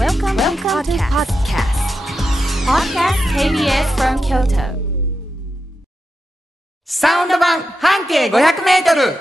Welcome, Welcome to podcast. Podcast KBS from Kyoto. サウンド版半径500メートル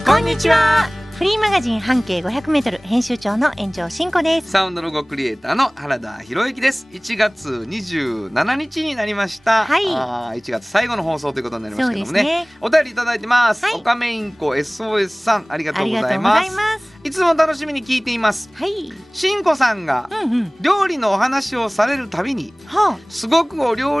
こんにちはフリーマガジン半径 500m 編集長の炎上真子です。サウンドロゴクリエイターの原田博之です。1月27日になりました。はい。あー1月最後の放送ということになりますけどもね。ね。お便りいただいてます、はい。オカメインコ SOS さんありがとうございます。ざいつも楽しみに聞いています。はい。しんこさんがうんうん。料理のお話をされるたびにはすごくお料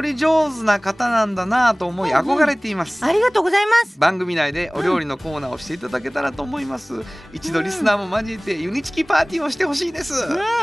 理上手な方なんだなと思いうんうん。憧れています、あ、ありがとうございます。番組内でお料理のコーナーをしていただけたらと思います、一度リスナーも交えてユニチキパーティーをしてほしいです、う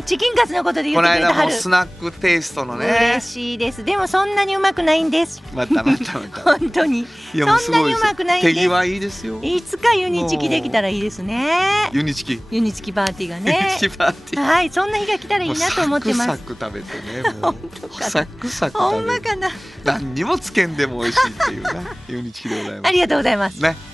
ん、チキンカツのことで言ってくれたはる。間もスナックテイストのね嬉しいです。でもそんなにうまくないんです。またまたまた 本当に。そんなにうまくない手際いいですよいつかユニチキできたらいいですね。ユニチキ、ユニチキパーティーがユねニ。チキパーティーはい、そんな日が来たらいいなと思ってます。サクサク食べてねもう当かなサクサクほんまかな。何にもつけんでも美味しいっていうねユニチキでございます ありがとうございます。ね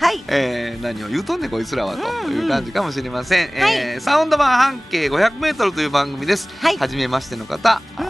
はい。えー、何を言うとんねんこいつらはとうんうんいう感じかもしれません、えーサウンド版半径 500m という番組です、はい。初めましての方、うん。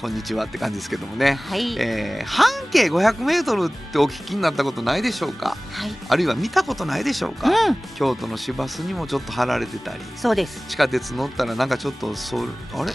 こんにちはって感じですけどもね、はい。えー半径 500m ってお聞きになったことないでしょうか？はい。あるいは見たことないでしょうか、うん、京都の市バスにもちょっと貼られてたり。そうです。地下鉄乗ったらなんかちょっとそうあれ？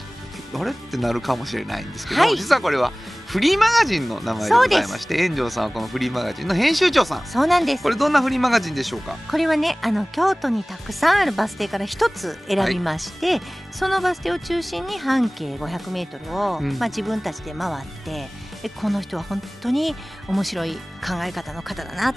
あれ？ってなるかもしれないんですけど、はい。実はこれはフリーマガジンの名前でございまして炎上さんはこのフリーマガジンの編集長さん。そうなんです。こ。れどんなフリーマガジンでしょうか？これはねあの京都にたくさんあるバス停から一つ選びまして、そのバス停を中心に半径 500m を、うん。まあ、自分たちで回ってでこの人は本当に面白い考え方の方だな、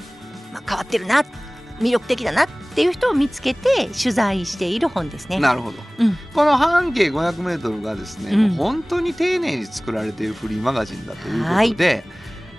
まあ、変わってるな魅力的だなっていう人を見つけて取材している本ですね。なるほど、うん。この半径 500m がですね、うん。本当に丁寧に作られているフリーマガジンだということで、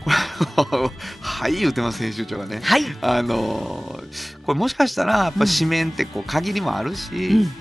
これ はい言ってます編集長がね。はい、あのーこれもしかしたらやっぱ紙面ってこう限りもあるし、うん。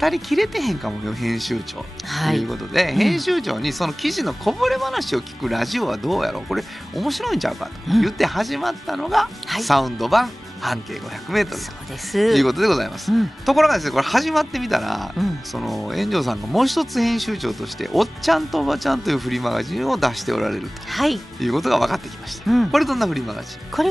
語りきれてへんかもよ編集長。というはい、ことで、うん。編集長にその記事のこぼれ話を聞くラジオはどうやろう。これ面白いんちゃうかと言って始まったのが、はい。サウンド版半径 500m そうです。ということでございます。うん。ところがですねこれ始まってみたら、うん。その炎上さんがもう一つ編集長として「おっちゃんとおばちゃん」というフリーマガジンを出しておられるはい、ということが分かってきました。うん。これどんなフリーマガジン？これ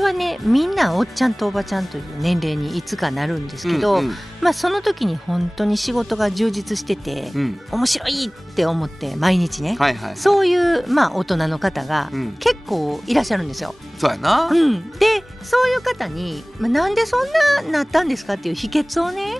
はねみんなおっちゃんとおばちゃんという年齢にいつかなるんですけど、うんうん。まあその時に本当に仕事が充実してて、うん。面白いって思って毎日ね、はいはい。そういうまあ大人の方がうん、結構いらっしゃるんですよ。そうやな、うん、でそういう方に、まあ、なんでそんななったんですかっていう秘訣をね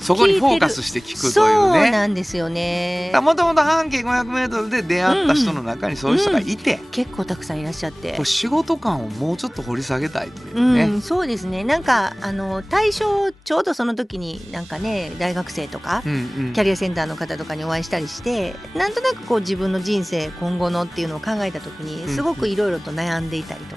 そこにフォーカスして聞くとそいうね。なんですよね。もともと半径 500m で出会った人の中にそういう人がいて、結構たくさんいらっしゃってこれ。仕事感をもうちょっと掘り下げたいといううね。ん、そうですねなんかあの対象ちょうどその時になんかね大学生とかうんうんキャリアセンターの方とかにお会いしたりしてなんとなくこう自分の人生今後のっていうのを考えた時にうんすごくいろいろと悩んでいたりと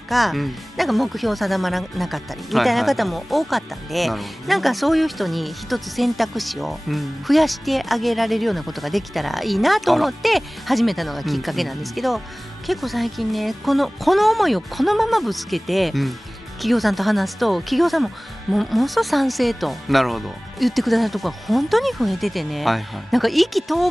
か、うんなんか目標定まらなかったりみたいな方も多かったんで、なるほどねなんかそういう人に一つ選択肢をうん増やしてあげられるようなことができたらいいなと思って始めたのがきっかけなんですけど、結構最近ねこのこの思いをこのままぶつけてうん企業さんと話すと企業さんももうものすごい賛成となるほど。言ってくださるところが本当に増えててね、はいはい。なんか意気投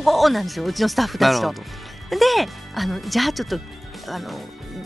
合なんですようちのスタッフたちと。であのじゃあちょっとあの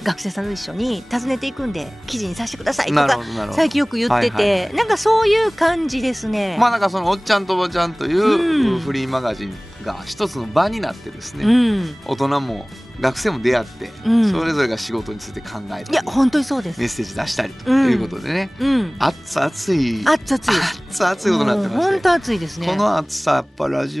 学生さんと一緒に訪ねていくんで記事にさせてくださいとか最近よく言ってて、はいはいはい。なんかそういう感じですね。まあなんかそのおっちゃんとおばちゃんといううん。フリーマガジンが一つの場になってですね、うん、大人も学生も出会って、うん。それぞれが仕事について考えたりいや本当にそうです。メッセージ出したりとうん。いうことでね、うん、熱熱い熱々。熱熱いことになってまして。もう本当熱いですね。この熱さやっぱラジ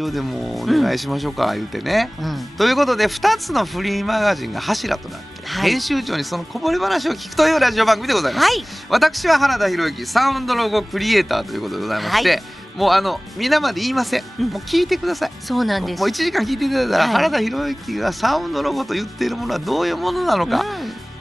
オでもお願いしましょうか、言うてね。うん、ということで2つのフリーマガジンが柱となって、はい編集長にそのこぼれ話を聞くというラジオ番組でございます。はい、私は原田博之サウンドロゴクリエイターということでございまして、はいもうあの皆まで言いません、うん。もう聞いてください。そうなんです。もう1時間聞いていただい。たら、はい。原田博之がサウンドロゴと言っているものはどういうものなのか、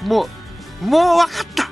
うもうもう分かった。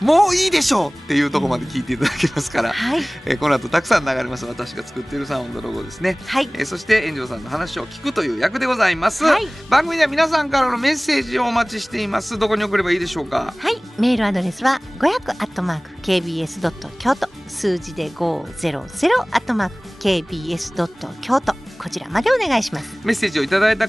もういいでしょうっていうところまで聞いていただけますから、はい。えーこの後たくさん流れます。私が作っているサウンドロゴですね、はい。えーそして炎上さんの話を聞くという役でございます、はい。番組では皆さんからのメッセージをお待ちしています。どこに送ればいいでしょうか？はい、メールアドレスは500アットマーク kbs ドット京都数字で500 KBS ドット京都こちらまでお願いします。メッセージをいただいた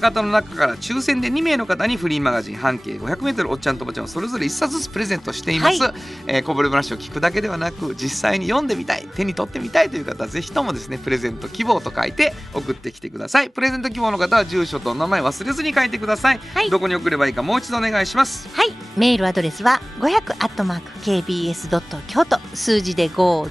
方の中から抽選で2名の方にフリーマガジン半径 500m おっちゃんとおばちゃんをそれぞれ1冊ずつプレゼントしています、はい、えー、こぼれ話を聞くだけではなく実際に読んでみたい手に取ってみたいという方ぜひともですねプレゼント希望と書いて送ってきてください。プレゼント希望の方は住所と名前忘れずに書いてください、はい、どこに送ればいいかもう一度お願いします。はい。メールアドレスは500 at mark kbs ドット京都。数字で5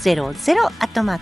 00-kbs.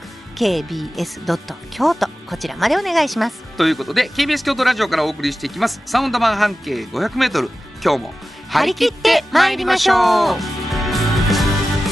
京都。こちらまでお願いします。ということで KBS 京都ラジオからお送りしていきます。サウンド版半径 500m 今日も張り切ってまいりましょう。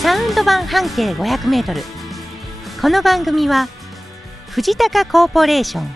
サウンド版半径 500m この番組は藤高コーポレーション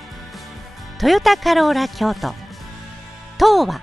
豊田カローラ京都東和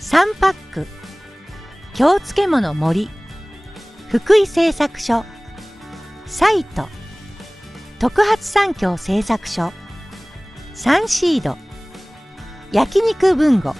3パック京漬物森福井製作所サイト。特発産業製作所。サンシード。焼肉文吾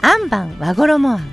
アンバン和衣あん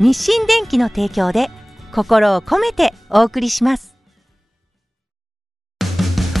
日清電機の提供で心を込めてお送りします。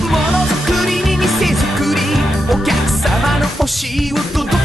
ものづくりに店づくり。お客様の欲しいを届け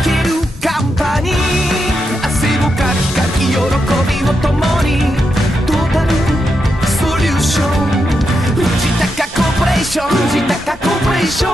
藤高コーポレーション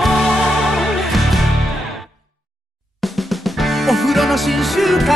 お風呂の新習慣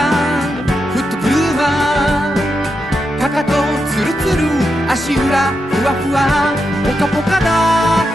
フットブルーマーかかとツルツル足裏ふわふわポカポカだ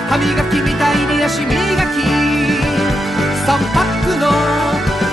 歯磨きみたいに足磨き3パックのフ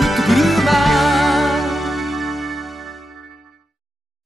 ットブルーマー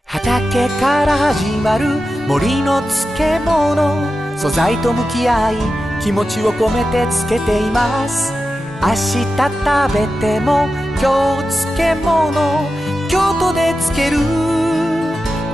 畑から始まる森の漬物。素材と向き合い気持ちを込めてつけています。明日食べても今日漬物。京都で漬ける。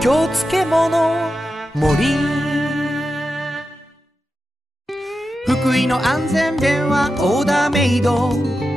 今日漬物。森。福井の安全弁はオーダーメイド。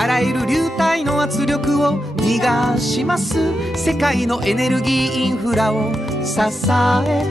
あらゆる流体の圧力を逃がします。世界のエネルギーインフラを支え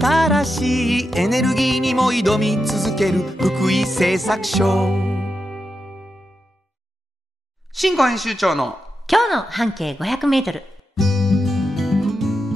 新しいエネルギーにも挑み続ける福井製作所。新庫編集長の今日の半径500メートル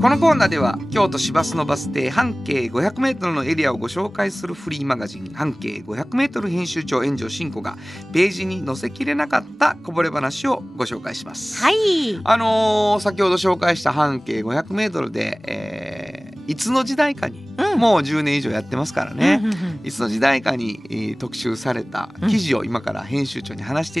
このコーナーでは京都市バスのバス停半径 500m のエリアをご紹介するフリーマガジン半径 500m 編集長炎上真子がページに載せきれなかったこぼれ話をご紹介します。はいあのー先ほど紹介した半径 500m で、えーいつの時代かに、うんもう10年以上やってますからね、うんうんうん。いつの時代かに、えー特集された記事を今から編集長に話して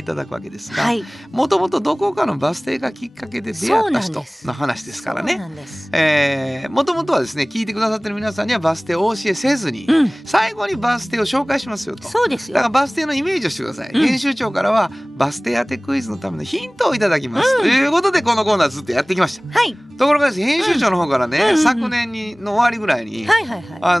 いただくわけですがはい。もともとどこかのバス停がきっかけで出会った人の話ですからね。もともとはですね聞いてくださってる皆さんにはバス停をお教えせずに、うん。最後にバス停を紹介しますよと。そうですよ。だからバス停のイメージをしてください、うん。編集長からはバス停当てクイズのためのヒントをいただきます、ということでこのコーナーずっとやってきました。はい。ところがですね編集長の方からね、うんうんうん。昨年にの終わりぐらいに、はいはいはい。あ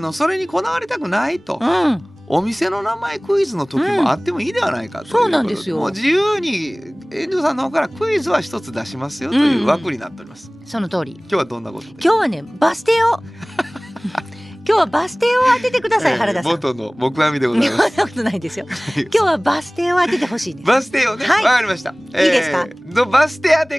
のそれにこだわりたくないと、うん。お店の名前クイズの時もあってもいいではないかということそうなんですよ。もう自由に遠藤さんの方からクイズは一つ出しますよという枠になっております、その通り。今日はどんなことで？今日はねバス停を。今日はバス停を当ててください、えー原田さん。元の木阿弥でございます。そんなことないですよ。今日はバス停を当ててほしいんです。バス停をね、わ、はい。かりました。いいですか？のバス停当て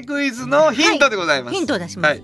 クイズのヒントでございます。ヒントを出します、はい。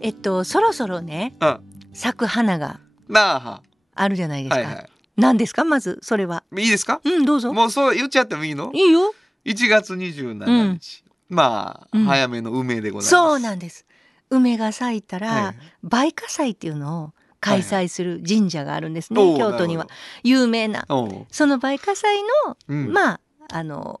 えっとそろそろねうん。咲く花がなあ。は。あるじゃないですか、はいは何ですか？まずそれは。いいいですか？うんどうぞ。もうそう言っちゃってもいいの？いいよ。1月27日。まあ、うん。早めの梅でございます。そうなんです。梅が咲いたら、はい。梅花祭っていうのを開催する神社があるんですね、おう京都には。有名な。その梅花祭の、うん。まああの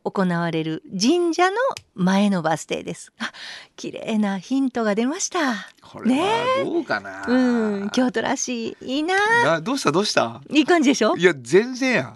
行われる神社の前のバス停です。あ綺麗なヒントが出ました。これはどうかな。うん京都らしいいいな。などうした？どうした？いい感じでしょ？いや全然や。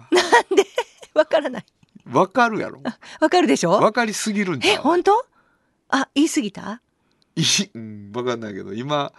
わからない。わかるやろ。わかるでしょ？わかりすぎるんじゃう？え本当？あ言い過ぎた？いうんわかんないけど今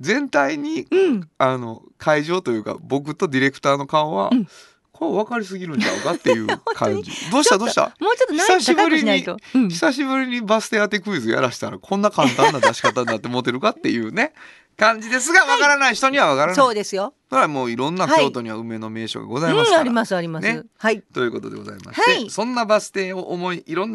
全体にうん。あの会場というか僕とディレクターの顔は、うんこれ分かりすぎるんちゃうかっていう感じ。どうした？どうした？もうちょっと難易度高くしないと。うん。久しぶりにバス停当てクイズやらしたらこんな簡単な出し方になってモテるかっていうね感じですが分からない人には分からない、そうですよ。それはもういろんなはい。京都には梅の名所がございうん、ますから、ありますあります。ね。はい。ということでございまして、はい。そんなバス停を思いいろん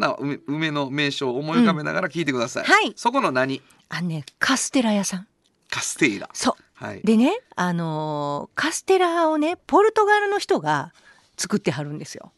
な梅梅の名所を思い浮かべながら聞いてください、うん。はい。そこの何？あのね、カステラ屋さん。カステーラ。そう。はい。でね、あのーカステラをね、ポルトガルの人が作ってはるんですよ。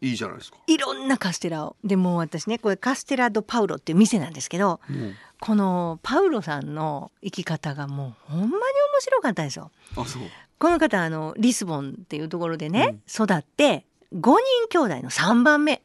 いいじゃないですか。いろんなカステラを。でもう私ね、これカステラドパウロっていう店なんですけど、もうこのパウロさんの生き方がもうほんまに面白かったですよ。あそう。この方あのリスボンっていうところでね、育って5人兄弟の3番目。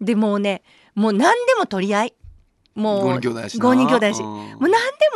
でもうねもう何でも取り合い。もう五人兄弟やしな。5人兄弟やし。うん。もう何で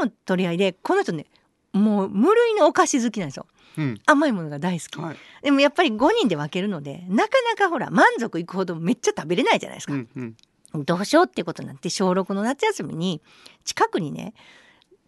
も取り合いでこの人ねもう無類のお菓子好きなんですよ。うん。甘いものが大好き、はい。でもやっぱり5人で分けるのでなかなかほら満足いくほどめっちゃ食べれないじゃないですか、うんうん。どうしようっていうことになって小6の夏休みに近くにね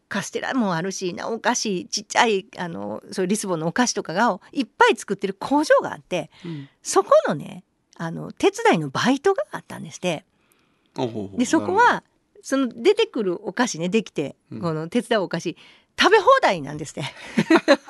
カステラもあるしなお菓子ちっちゃいあのそういうリスボンのお菓子とかがいっぱい作ってる工場があってうん。そこのねあの手伝いのバイトがあったんですって。でそこはその出てくるお菓子ねできて、うん。この手伝うお菓子食べ放題なんですってほど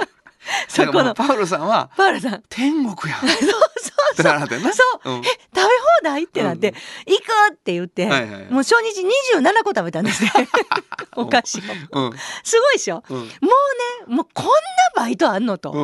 そこの。パウロさんはパウロさん。天国やん。そうそうってならはってんな。そう。うん。え食べ放題ってなって、うん行くって言って、はいはいはい。もう初日27個食べたんですね。お。菓子を。うん。すごいでしょ。うん。もうねもうこんなバイトあんのと、う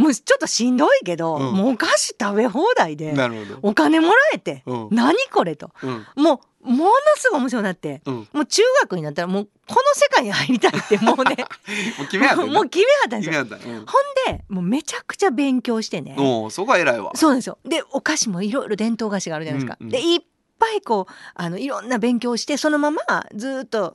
もうちょっとしんどいけど、うん。もうお菓子食べ放題でお金もらえて、うん。何これと。うん。もうものすごい面白くなってうん。もう中学になったらもうこの世界に入りたいってもうね もう決めやったもうもう決めはったんですよ。うん。ほんでもうめちゃくちゃ勉強してね。おうそこは偉いわ。そうですよ。でお菓子もいろいろ伝統菓子があるじゃないですか、うんうん。でいっぱいこうあのいろんな勉強をしてそのままずっと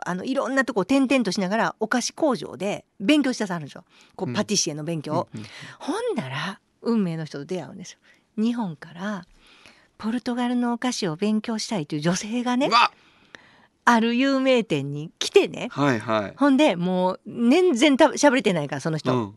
あのいろんなとこ転々としながらお菓子工場で勉強してさはるんですよ。こううん。パティシエの勉強を、うんうん。ほんなら運命の人と出会うんですよ。日本からポルトガルのお菓子を勉強したいという女性がねある有名店に来てね。はいはい。ほんでもう全然た喋れてないからその人、うん。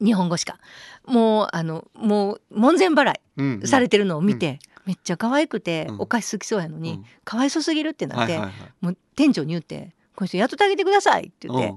日本語しか。もうあのもう門前払いうんされてるのを見て、めっちゃ可愛くて、うん。お菓子好きそうやのに、うん。かわいそすぎるってなって、はいはいはい。もう店長に言って「この人雇ってあげてください」って言って、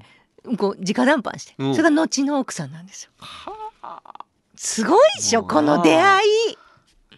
こう直談判して、うん。それが後の奥さんなんですよ。はあ。すごいっしょこの出会い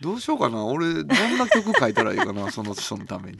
どうしようかな。俺どんな曲書いたらいいかな その人のために。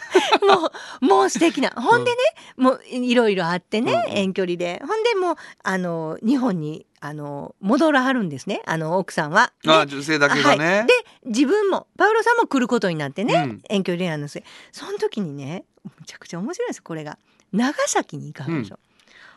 もうもう素敵な。ほんでね、もういろいろあってね、うんうん。遠距離で。ほんでもうあの日本にあの戻らはるんですねあの奥さんは。であ女性だけがね、はい、で自分もパウロさんも来ることになってね、うん。遠距離恋愛の末その時にねむちゃくちゃ面白いんですこれが。長崎に行かはるんですよ、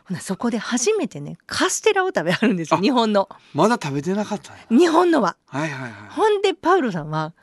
ほなそこで初めてねカステラを食べはるんですよあ日本の。まだ食べてなかったね日本のは。はいはいはい。ほんでパウロさんは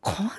こんな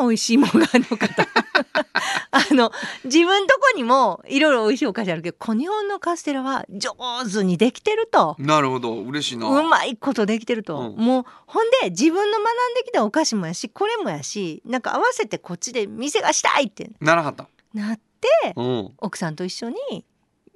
美味しいものがあるのかと。あの自分とこにもいろいろ美味しいお菓子あるけどこ日本のカステラは上手にできてると。なるほど。嬉しいな。うまいことできてると、うん。もうほんで自分の学んできたお菓子もやしこれもやしなんか合わせてこっちで店がしたいって。ならはった。なってうん。奥さんと一緒に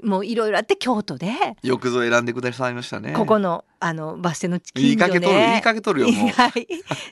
もういろいろあって京都で、よくぞ選んでくださいましたね。ここのあのバス停の近所で。かけとる言いかけとるよ もう。はい、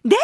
で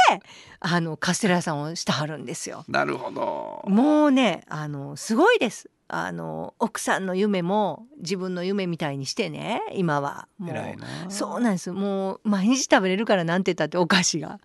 あのカステラ屋さんをしてはるんですよ。なるほど。もうねあのすごいです。あの奥さんの夢も自分の夢みたいにしてね今は。もう偉いな。そうなんです。もう毎日食べれるからなんて言ったってお菓子が。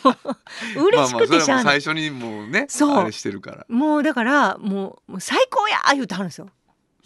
嬉しくてしゃあない、最初にもうねそう。あれしてるから。もうだからもうもう最高や言うてはるんですよ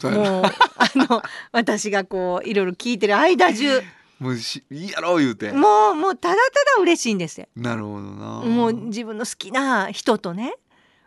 もうあの私がこういろいろ聞いてる間中もうしいいやろう言うて。もうもうただただ嬉しいんですよ。なるほどな。もう自分の好きな人とね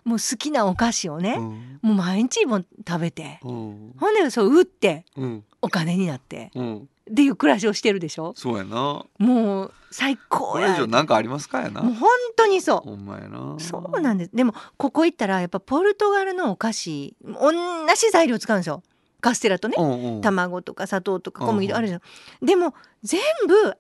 もう好きなお菓子をね、うん。もう毎日も食べてうん。ほんでそう売ってうん。お金になってうん。っていう暮らしをしてるでしょ。そうやな。もう最高これや以上なんかありますかやな。もう本当にそう。ほんまやな。そうなんです。でもここ行ったらやっぱポルトガルのお菓子同じ材料使うんですよ。カステラとね。うんうん。卵とか砂糖とか小麦うんとあるじゃん。でも全部味は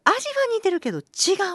似てるけど違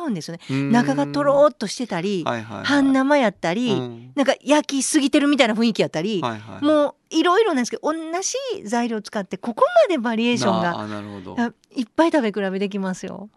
うんですよね。うん。中がとろーっとしてたりはいはいはい。半生やったり、うん。なんか焼きすぎてるみたいな雰囲気やったり、はいはい。もういろいろなんですけど同じ材料を使ってここまでバリエーションがいっぱい食べ比べできますよ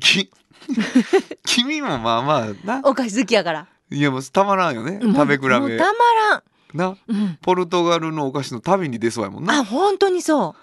き 君もまあまあな。お菓子好きやから。いやもうたまらんよね。食べ比べ。もうたまらん、な。うん、ポルトガルのお菓子の旅に出そうやもんな。あ本当にそ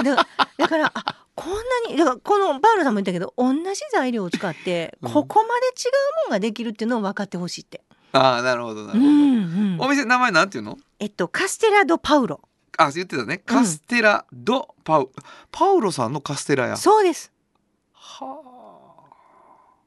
う。だだからあこんなにだからこのバールさんも言ったけど同じ材料を使ってうん。ここまで違うもんができるっていうのを分かってほしいって、ああなるほどなるほど、うんうん。お店名前なんていうの？えっとカステラドパウロ。あ言ってたね。カステラ・ド・パウ、パウロさんのカステラや。そうです。は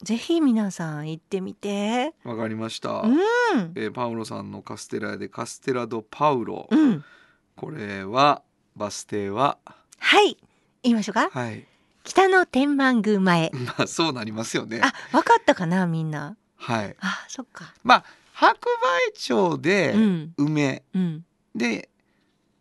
ぜひ皆さん行ってみて。あわかりました、うん。えーパウロさんのカステラ屋でカステラ・ド・パウロ、うん。これはバス停は？はい。言いましょうか。はい。北の天満宮前。まあそうなりますよね。あ分かったかなみんな。はい。あそっか。まあ白梅町でうん。梅、うん。で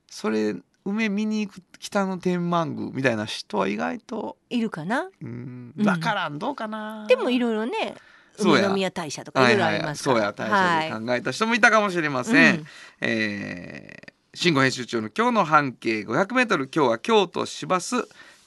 それ梅見に行く北の天満宮みたいな人は意外といるかな？うんうん分からんどうかな、でもいろいろね。そうや。梅の宮大社とかいろいろありますから。そうや大社で考えた人もいたかもしれません、うん。えー新語編集長の今日の半径 500m 今日は京都市バス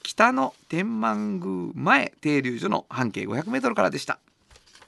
北の天満宮前停留所の半径 500m からでした。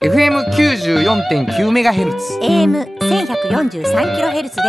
FM94.9MHz AM 1143キロヘルツで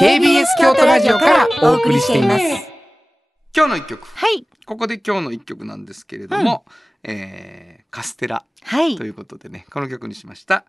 KBS 京都ラジオからお送りしています。今日の一曲。はい。ここで今日の一曲なんですけれども、えーカステラはい。ということでねこの曲にしました。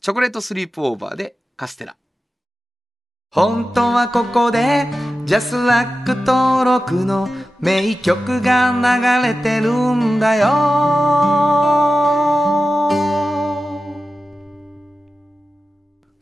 チョコレートスリープオーバーでカステラ。本当はここでジャスラック登録の名曲が流れてるんだよ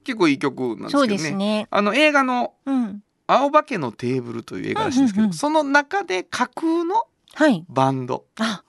結構いい曲なんですけどね。ね。あの映画のうん「青化けのテーブル」という映画らしいんですけど、うんうんうん。その中で架空のはい。バンドあ。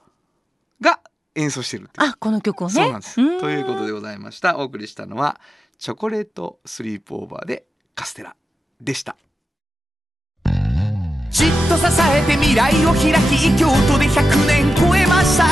が演奏してるっていう。あこの曲をね。そうなんです。ということでございました。お送りしたのはチョコレートスリープオーバーでカステラでした。じっと支えて未来を開き京都で100年超えました。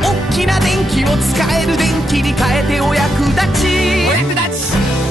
大きな電気を使える電気に変えてお役立ち。お役立ち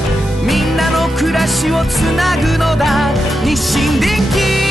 みんなの暮らしをつなぐのだ。日清電気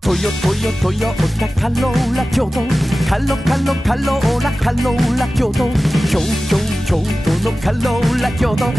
トヨトヨトヨタカローラ京都。カロカロカローラカローラ京都。京京京都のカローラ京都。トヨ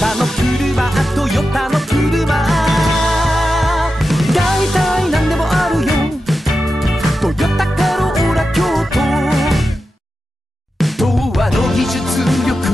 タの車トヨタの車。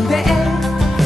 で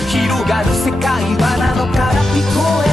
広がる世界はなのから聞こえ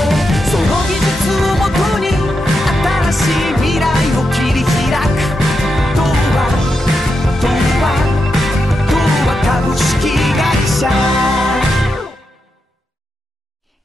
その技術をもとに新しい未来を切り開く。童話童話童話株式会社。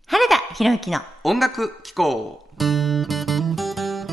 原田博之の音楽機構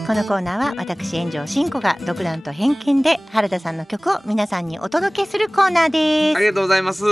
このコーナーは私炎上真子が独断と偏見で原田さんの曲を皆さんにお届けするコーナーですありがとうございます。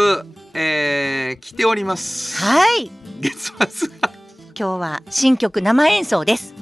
えー、来ております。はい月末が今日は新曲生演奏です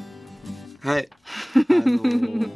はい。あのー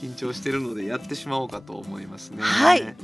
緊張してるのでやってしまおうかと思いますね。はい。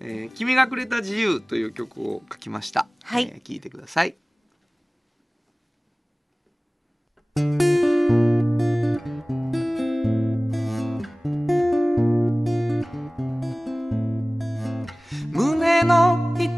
えー君がくれた自由という曲を書きました。はいえー聞いてください。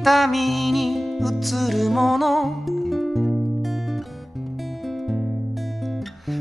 痛みに映るもの。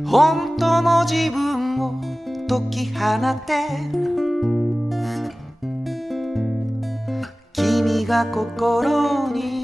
本当の自分を解き放て。君が心に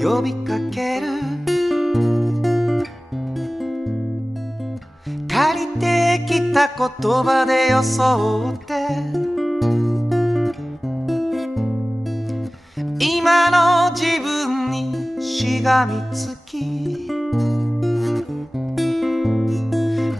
呼びかける。借りてきた言葉で装って。今の自分にしがみつき。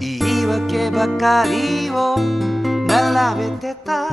言い訳ばかりを並べてた。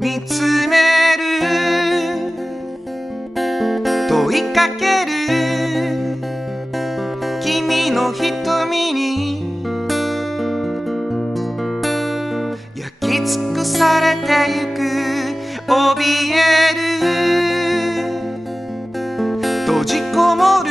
見つめ怯える。閉じこもる。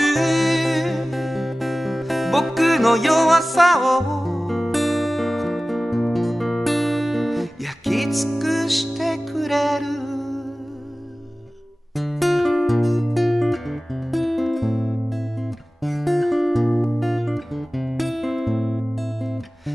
僕の弱さを。焼き尽くしてくれる。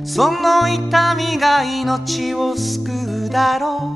その痛みが命を救うだろう。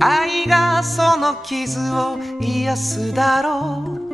愛がその傷を癒すだろう。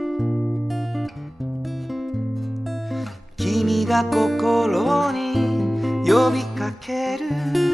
君が心に呼びかける。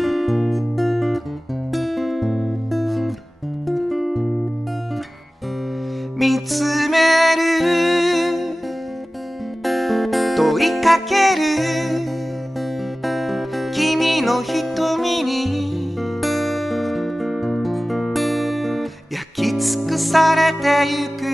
てゆく。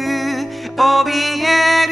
怯え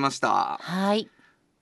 ました。はい。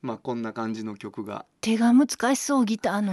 まあこんな感じの曲が。手が難しそうギターの。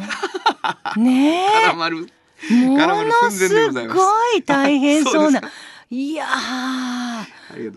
ね絡まる。えも絡まるの寸前でございます。すごい大変そうな。いや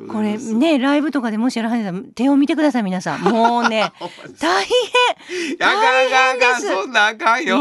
これ。ねライブとかでもしやらはんたら手を見てください皆さん。もうね大変。大変です。いやいやい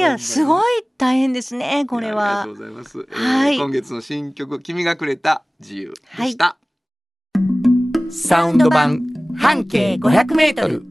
やいやすごい大変ですねこれありはがとうございます。えーはい。今月の新曲君がくれた自由でした。サウンド版半径500メートル。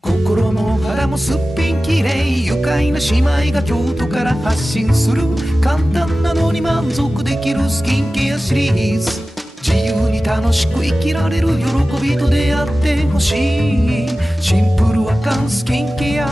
心も肌もすっぴんきれい愉快な姉妹が京都から発信する簡単なのに満足できるスキンケアシリーズ。自由に楽しく生きられる喜びと出会ってほしい。シンプルアカンスキンケア。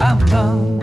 アンパン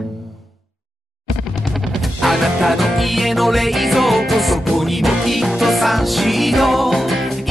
あなたの家の冷蔵庫そこにもきっとサンシード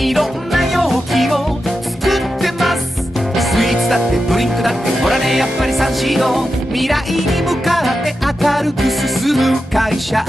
いろんな容器を作ってます。スイーツだってドリンクだってほらねやっぱりサンシード未来に向かって明るく進む会社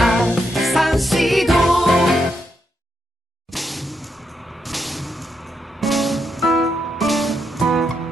サンシード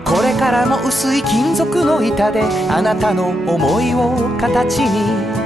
これからも薄い金属の板であなたの思いを形に。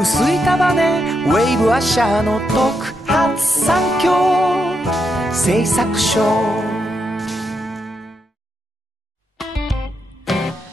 薄い束ねウェイブアッシャーの特発産業製作所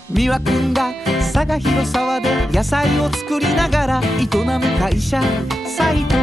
美和くんが佐賀広沢で野菜を作りながら営む会社サイト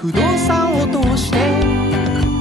不動産を通して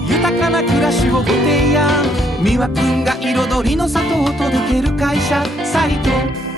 豊かな暮らしをご提案美和くんが彩りの里を届ける会社サイト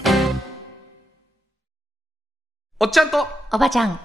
おっちゃんと。おばちゃん。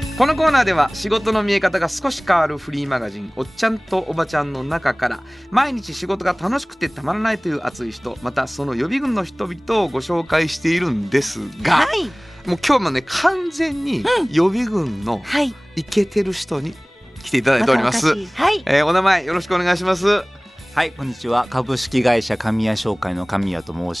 このコーナーでは仕事の見え方が少し変わるフリーマガジン「おっちゃんとおばちゃん」の中から毎日仕事が楽しくてたまらないという熱い人またその予備軍の人々をご紹介しているんですが、はい。もう今日もね完全に予備軍のはい。イケてる人に来ていただいております。はい。えーお名前よろしくお願いします。はい、こんにちは。株式会社神谷商会の神谷と申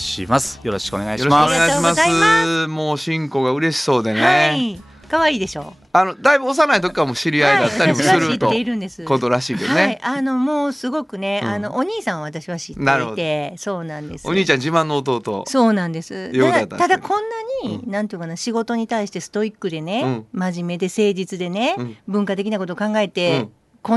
します。よろしくお願いしよろしくおます。願いします。ありがとうございもう進行が嬉しそうでね。はい可愛いでしょ？あのだいぶ幼い時からも知り合いだったりもするとっているんですことらしいけどはいね。あのもうすごくね、うんあのお兄さんは私は知っていてそうなんですお兄ちゃん自慢の弟。そうなんですようだただったんですねただこんなに、なんていうかな仕事に対してストイックでね、うん真面目で誠実でね、うん文化的なことを考えて、こ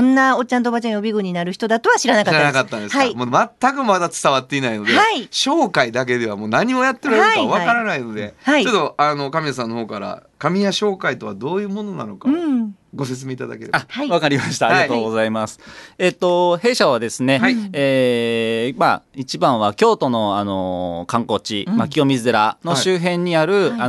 んなおっちゃんとおばちゃん予備軍になる人だとは知らなか知ったです。らなかったんですか、はい。もう全くまだ伝わっていないので、はい紹介だけではもう何をやってるのかわからないので、はいちょっとあの神谷さんの方から神谷紹介とはどういうものなのかをうん。ご説明いただければ。あ、はいわかりました。はいありがとうございます。えっと、弊社はですね、はいえーまあ、一番は京都の、あの、観光地、うんまあ、清水寺の周辺にある、はいあ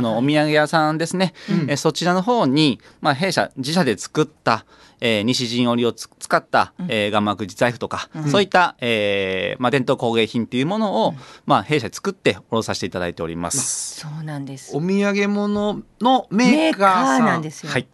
の、お土産屋さんですね。うんえーそちらの方に、まあ、弊社自社で作った、えー西陣織をつ使った、えー、ガンマク財布とか、そういった、えーまあ、伝統工芸品っていうものを、まあ、弊社で作って卸させていただいております。そうなんです。お土産物のメメーカーカーさんーなんですよ。はい。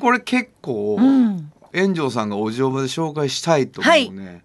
これ結構、うん。炎上さんがお嬢場で紹介したいと思うね、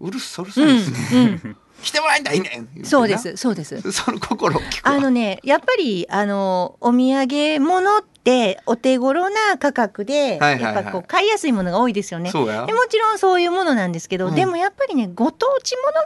うるさいうるさいですね、来てもらいたいねんそうです。そうです。その心あのね、やっぱりあのお土産物ってお手頃な価格で、やっぱこう買いやすいものが多いですよね。もちろんそういうものなんですけど、うんでもやっぱりねご当地ものが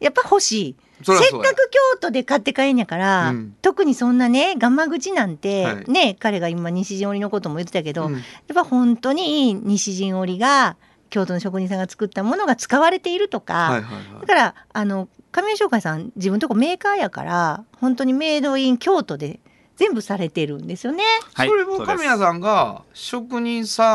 やっぱ欲しい。せっかく京都で買って帰んやから、うん特にそんなねガマ口なんて、はいね彼が今西陣織のことも言ってたけど、うんやっぱ本当にいい西陣織が京都の職人さんが作ったものが使われているとか、はいはいはいだからあの亀井商会さん自分とこメーカーやから本当にメイドイン京都で全部されてるんですよね。はい。それも神谷さんが職人さ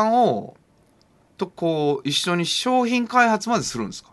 んをとこう一緒に商品開発までするんですか？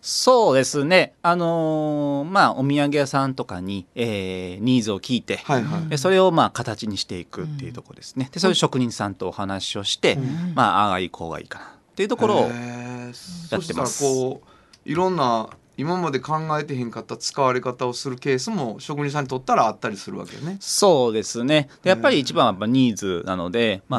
そうですね。あのーまあ、お土産屋さんとかに、えーニーズを聞いて、はいはい、でそれをまあ形にしていくっていうところですね。でそういう職人さんとお話をして、うんまあああがいいこうがいいかなっていうところをやそしてますこういろんな今まで考えてへんかった使われ方をするケースも職人さんにとったらあったりするわけよね。そうですね。でやっぱり一番はやっぱニーズなので、ま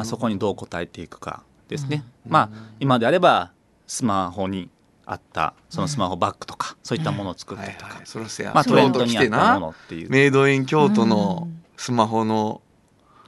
あそこにどう応えていくかですね。まあ今であればスマホにあったそのスマホバッグとか、そういったものを作ったりとか、はいはい、そらせや、まあトレンドにあったものなっていう。メイドイン京都のうんスマホの、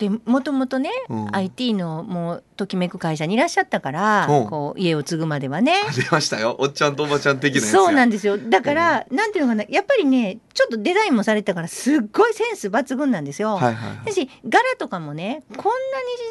でもともとね、うん。IT のもうときめく会社にいらっしゃったから、う。んこう家を継ぐまではね。出ましたよ。おっちゃんとおばちゃん的なそうなんですよ。だから、なんていうのかなやっぱりねちょっとデザインもされてたからすっごいセンス抜群なんですよ。はいはいはい。だし柄とかもねこんな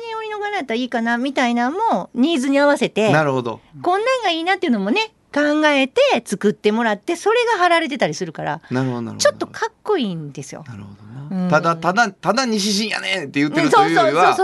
虹に織りの柄やったらいいかなみたいなのもニーズに合わせてなるほど。こんなんがいいなっていうのもね考えて作ってもらってそれが貼られてたりするからちょっとかっこいいんですよ。なるほどな、うん。ただただただ西陣やねんって言ってるうんというよりは、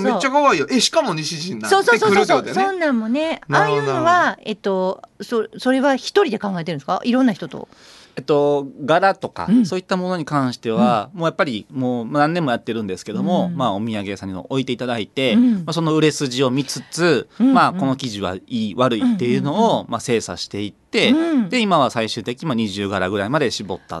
めっちゃ可愛いよ。えしかも西陣なんそうそうそうそう。ね。そんなんもね。ああいうのはえっとそそれは一人で考えてるんですか？いろんな人と。えっと、柄とか、うん。そういったものに関しては、もうやっぱりもう何年もやってるんですけども、うん。まあお土産屋さんに置いていただいて、うん。まあ、その売れ筋を見つつ、うん。まあこの生地はいい悪いっていうのを、まあ精査していって、うん。で今は最終的にまあ20柄ぐらいまで絞った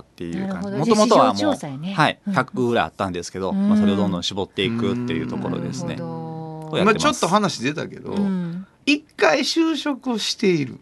っていう感じ。もともとはもう、ねはい、うん。100ぐらいあったんですけど、うん。まあ、それをどんどん絞っていくっていうところですね。なる。ほど。やってます。まあちょっと話出たけどうん。一、回就職をしている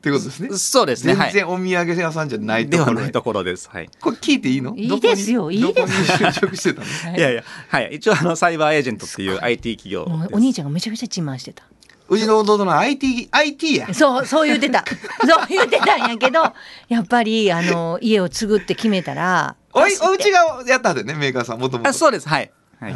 っうんてことですねそうですね。全然お土産屋さんじゃないところへではないところです。はい。これ聞いていいの？いいですよいいです就職してたの？いやいや、はい。一応あのサイバーエージェントっていう IT 企業お兄ちゃんがめちゃくちゃ自慢してた。うちの弟の IT, IT やそう、そう言ってた。そう言ってたんやけど、やっぱり、あの、家を継ぐって決めたら。おいおうちがやったんでねメーカーさんもともとあ、そうです。はい。はい。へ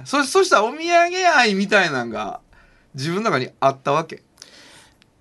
えそそしたらお土産愛みたいなのが自分の中にあったわけ？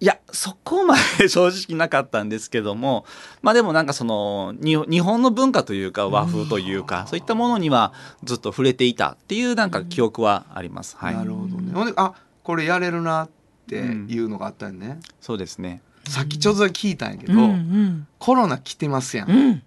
いや、そこまで 正直なかったんですけども、まあでもなんかその、に日本の文化というか和風というか、そういったものにはずっと触れていたっていうなんか記憶はあります。はい。な。るほどね。ほんであこれやれるなっていうのがあったよね、そうですね。さっきちょっと聞いたんやけど、うんうん。コロナ来てますやん、うん。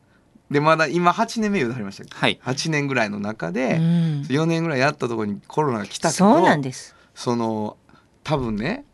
でまだ今8年目言うとありましたけ？ど、はい。8年ぐらいの中うで、ん。4年ぐらいやったところにコロナが来たけどそうなんです。その多分ね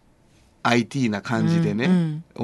IT な感じでね、うんう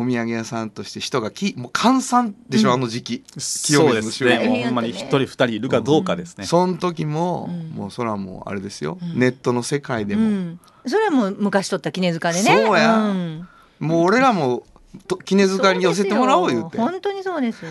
ん。お土産屋さんとして人がきもう閑散でしょ、うん。あの時期。そうです清水の周辺ね。もうほんまに一人二人いるかどうかですね。その時も、うん。もうそれはもうあれですよ、うん。ネットの世界でも、うん。それはもう昔取った絹塚でね。そうや。ん。もう俺らもと絹塚に寄せてもらおう言って。本当にそうです。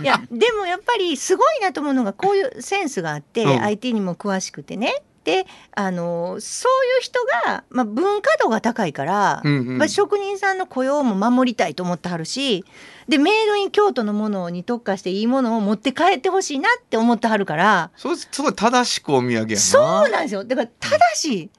いやでもやっぱりすごいなと思うのがこういうセンスがあって、うん。IT にも詳しくてね。であのそういう人が、まあ、文化度が高いから、うんうん。まあ、職人さんの雇用も守りたいと思ってはるしでメイドイン京都のものに特化していいものを持って帰ってほしいなって思ってはるから。そうすごい正しくお土産そうなんですよ。だから正しい。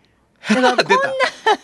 だから こん出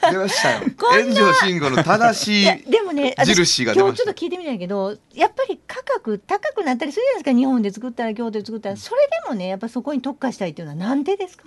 た出ましたよ。炎上慎吾の正しいやでもね私印が出ま今日ちょっと聞いてみたんやけどやっぱり価格高くなったりするじゃないですか。日本で作ったら京都で作ったらそれでもねやっぱそこに特化したいっていうのはなんでですか、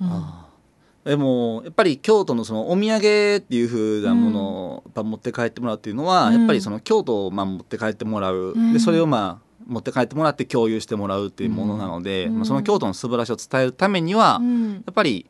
うん。でもやっぱり京都のそのお土産っていう風なものを持って帰ってもらうっていうのは、うん。やっぱりその京都をまあ持って帰ってもらう、うん。でそれをまあ持って帰ってもらって共有してもらうっていうものなので、うん。まあ、その京都の素晴らしさを伝えるためには、うん。やっぱり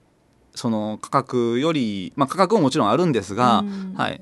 その価格より、まあ、価格ももちろんあるんですが、うん。はい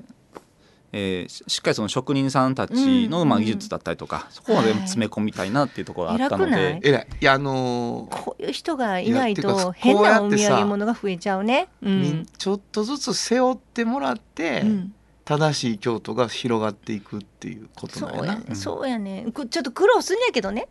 えーししっかりその職人さんたちの、まあ、うん技術だったりとか、そこまで詰め込みたいなっていうところがあったの偉くない？で。偉い。いやあのーこういう人がいないと変なお土産物が増えちゃうね。うみんんちょっとずつ背負ってもらって、うん。正しい京都が広がっていくっていうことそなんやな。うやね、そうやね。くちょっと苦労すんねやけどね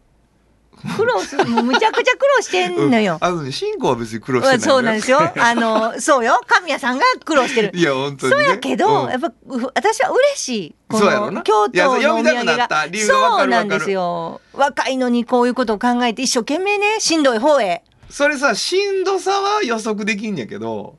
苦労すもうむちゃくちゃ苦労してんのよ。うん、あのね信仰は別に苦労してないそうなんですよ。あのそうよ。神谷さんが苦労してる。いや本当に、ね、そうやけど、うん。やっぱう私は嬉しい。この京都のお土産がそうなんですよ。若いのにこういうことを考えて一生懸命ねしんどい方へ。それさしんどさは予測できんやけど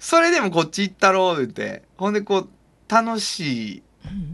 それでもこっち行ったろう言って。ほんでこう楽しい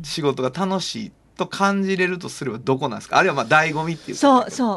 仕事が楽しいと感じれるとすればどこなんですか？あるいはまあ醍醐味っていうそうそ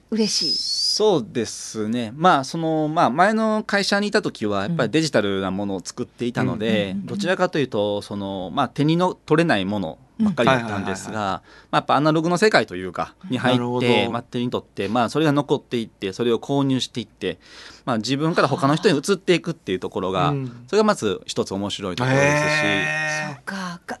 う。嬉しい。そうですね。まあそのまあ前の会社にいた時はやっぱりデジタルなものを作っていたので、うん。どちらかというとそのまあ手にの取れないものばっかりだったんですうんが、まあ、やっぱアナログの世界というかに入って、まあ、手に取って、まあ、それが残っていってそれを購入していって、まあ、自分から他の人に移っていくっていうところが、うん。それがまず一つ面白いところですし。へか。か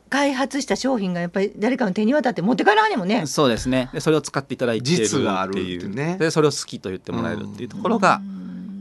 開発した商品がやっぱり誰かの手に渡って持って帰らんねんもんね。そうですね。でそれを使っていただいているって実があるっていいううね。でそれを好きと言ってもらえるっていうところが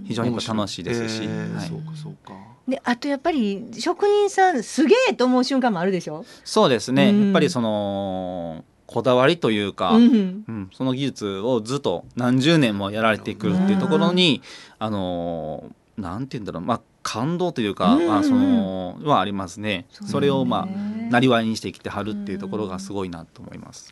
非常に楽しいですし、へー。はい。そうかそうかであとやっぱり職人さんすげえと思う瞬間もあるでしょ、そうですね、うん。やっぱりそのこだわりというか、ううんん、その技術をずっと何十年もやられてくるっていうところに、あのーなんて言うんだろう、まあ、感動というか、うん。まあ、そのはありますね。それをまあねなりわいにしてきてはるっていうところがすごいなと思います。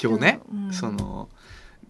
今日ね、うん。その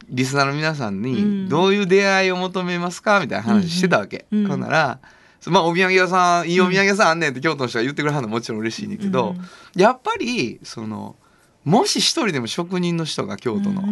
リスナーの皆さんうん。にどういう出会いを求めますか？みたいな話してたわけ、うん。うん。ほんならまあお土産屋さんいいお土産屋さんあんねんって京都の人が言ってくれはるのもちろん嬉しいねんけど、やっぱりそのもし一人でも職人の人が京都の、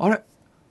あれ？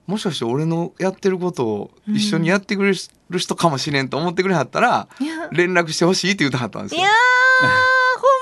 もしかして俺のやってることを一緒にやってくれる人かもしれんと思ってくれはったら、連絡してほしいって言ってはったんですよ。いや。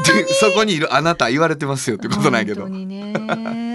そこにいるあなた言われてますよってことなんやけど。本当にね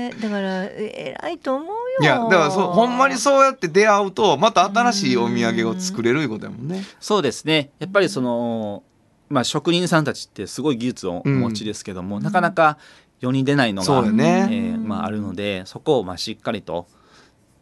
偉いと思うよ。いやだからそうほんまにそうやって出会うとまた新しいお土産を作れるいうことやもんね。そうですね。やっぱりその、まあ、職人さんたちってすごい技術をお持ちですけども、なかなか世に出ないのが、そうよね。えーまあ、あるのでそこをまあしっかりと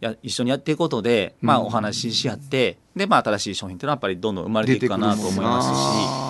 や一緒にやっていくことで、まあ、うんお話しし合って、でまあ、新しい商品っていうのはやっぱりどんどん生まれていくかなと思いますし。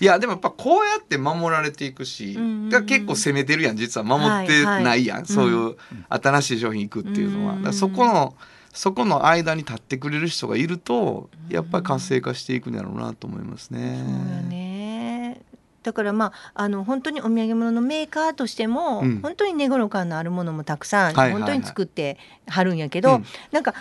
いやでもやっぱこうやって守られていくし、だ結構攻めてるやん実は守ってないやん、はいはい。そういう新しい商品いくっていうのは、そこのそこの間に立ってくれる人がいるとやっぱり活性化していくんやろうなと思いますね。そうだからまああの本当にお土産物のメーカーとしても、うん。本当に寝頃感のあるものもたくさん、本当に作ってはるんやけど、うん。なんか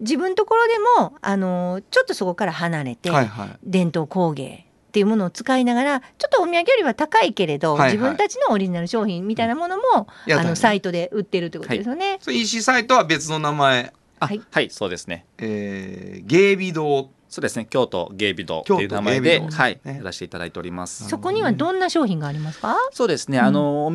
自分のところでもあのちょっとそこから離れて、はいはい。伝統工芸っていうものを使いながらちょっとお土産よりは高いけれど、はいはい。自分たちのオリジナル商品みたいなものも、やったねあのサイトで売ってるってことですよね。それ EC サイトは別の名前、あはい。はいそうですね。えー、芸美堂。そうですね。京都芸美堂っていう名前で、京都芸美堂はい。ねやらせていただいております。そこにはどんな商品がありますか？そうですね、あのお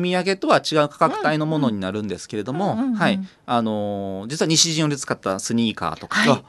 土産とは違う価格帯のものになるんですけれども、うんうんうんはい。あの実は西陣織で使ったスニーカーとか、はい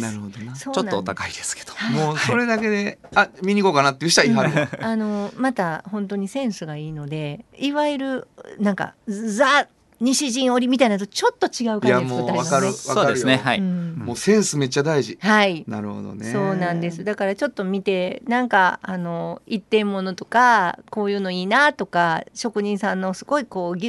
です。なるほどなちょっとお高いですけど、もうそれだけで、あ見に行こうかなっていう人はいはるわあのまた本当にセンスがいいのでいわゆるなんかザ西陣織みたいなのとちょっと違う感じで作ったりいやもうわかるますね。そうですねはい、うんもうセンスめっちゃ大事。はい。なるほどね。そうなんですだからちょっと見てなんかあの一点物とかこういうのいいなとか職人さんのすごいこう技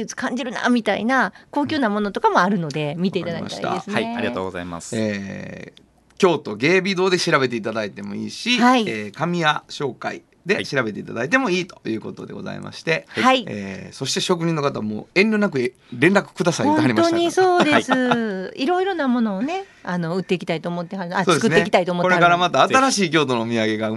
術感じるなみたいな高級なものとかもあるので見ていただきたいですね。はいありがとうございます。えー京都芸美堂で調べていただいてもいいし、はいえー神谷商会で調べていただいてもいいということでございまして、はい。えーそして職人の方も遠慮なくえ連絡くださいとありましたから本当にそうです。いろいろなものをね、あの売っていきたいと思ってはる、あ、ね作っていきたいと思ってこれ。からまた新しい京都のお土産が生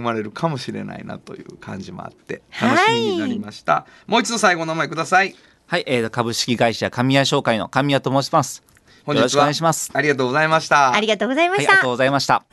まれるかもしれないなという感じもあって楽しみになりました、もう一度最後の名前くださいはい、えー、株式会社神谷商会の神谷と申します。本よろしくお願いします。ありがとうございましたありがとうございまはい、したありがとう。ございました。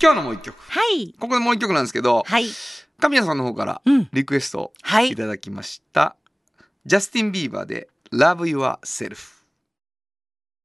今日のもう一曲はい。ここでもう一曲なんですけど、はい。神谷さんの方からうんリクエストをはいいただきました、ジャスティン・ビーバーで「Love Yourself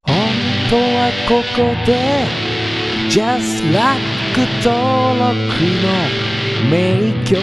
本当はここで Just Like 登録の名曲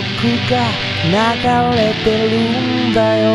が流れてるんだよ。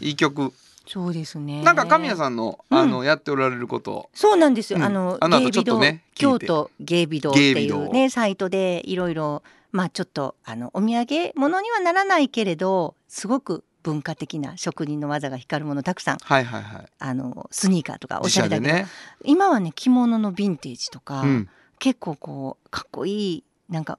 いい曲。そうですね。なんか神谷さんの,、うん。あのやっておられること。そうなんですよ。うん。あのあのちょっとね京都芸美堂っていうねサイトでいろいろまあちょっとあのお土産物にはならないけれどすごく文化的な職人の技が光るものたくさん。はいはいはい。あのスニーカーとかお自しゃれだけど、ね、今はね着物のヴィンテージとか、うん、結構こうかっこいいなんか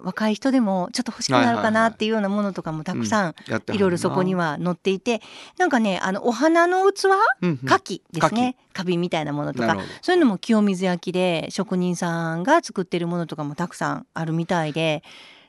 若い人でもちょっと欲しくなるかなっていうようなものとかもたくさんいろいろそこには載っていてなんかねあのお花の器花器ですね。花瓶みたいなものとか。そういうのも清水焼きで職人さんが作ってるものとかもたくさんあるみたいで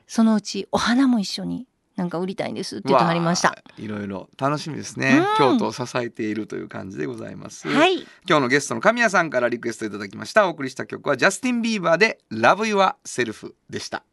そのうちお花も一緒になんか売りたいんですって言ってはりました。いろいろ楽しみですね、うん。京都を支えているという感じでございます、はい。今日のゲストの神谷さんからリクエストいただきました。お送りした曲はジャスティン・ビーバーで Love Yourself でした。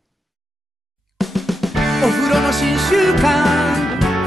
お風呂の新習慣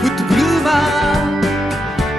フットグルーマ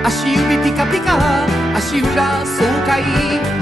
ー足指ピカピカ足裏爽快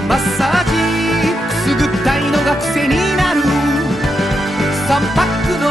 マッサージ。くすぐったいのが癖になる。3パックの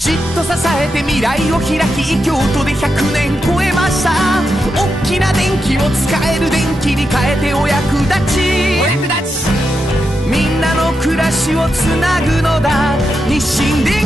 じっと支えて未来を開き京都で100年超えました。大きな電気を使える電気に変えてお役立ち。お役立ちみんなの暮らしをつなぐのだ。日清電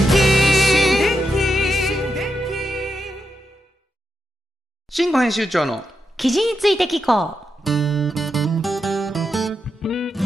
新語編集長の。記事について聞こう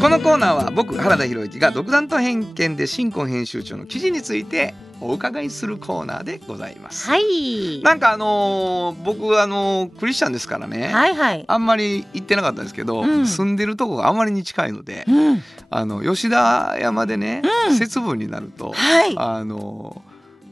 このコーナーは僕原田博之が独断と偏見で新婚編集長の記事についてお伺いするコーナーでございます。はい。なんかあのー僕あのークリスチャンですからね、はいはい。あんまり行ってなかったんですけど、うん。住んでるとこがあまりに近いので、うん。あの吉田山でね、うん。節分になると、はい。あの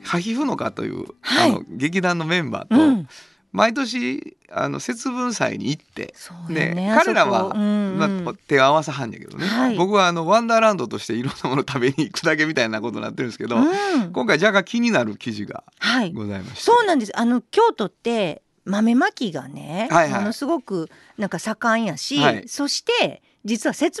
ハヒフノカという、はい。あの劇団のメンバーと、うん。毎年あの節分祭に行ってそうよね。彼らはまあ、手を合わさはんやけどね、はい。僕はあのワンダーランドとしていろんなもの食べに行くだけみたいなことになってるんですけど、うん。今回若干気になる記事がはいございまして、そうなんです。あの京都って豆まきがね、はいはい。ものすごくなんか盛んやし、はい。そして実は節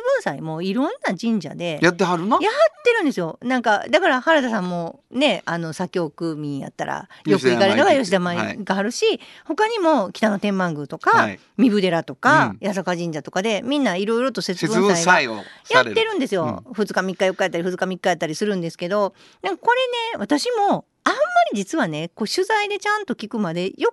分祭もいろんな神社でやってはるな。やってるんですよ。なんかだから原田さんもねあの左京区民やったらよく行かれるのが吉田舞があるし、他にも北の天満宮とか、はい。三府寺とか、うん。八坂神社とかでみんないろいろと節節分祭をやってるんですよ、2日3日4日やったり2日3日やったりするんですけどなんかこれね私もあんまり実はねこう取材でちゃんと聞くまでよ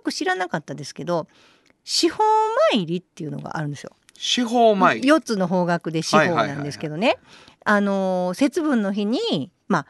く知らなかったですけど司法参りっていうのがあるんですよ。司法参り4つの方角で司法なんですけどね。あのー節分の日にまあ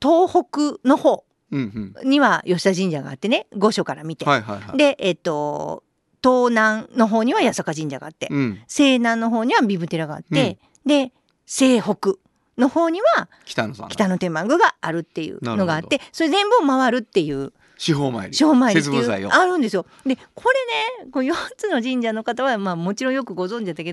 東北の方うんには吉田神社があってね御所から見て、うんはいはいはい。でえっと東南の方には八坂神社があって、うん。西南の方にはビブ寺があって、で西北の方には北野天満宮があるっていうのがあってそれ全部を回るっていう司法参り小参りっていうあるんですよ。でこれねこう4つの神社の方はまあもちろんよくご存知だけ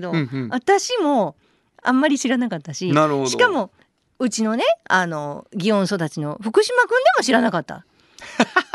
ど、うんうん私もあんまり知らなかったしなるほどしかもうちのねあの祇園育ちの福島君でも知らなかった。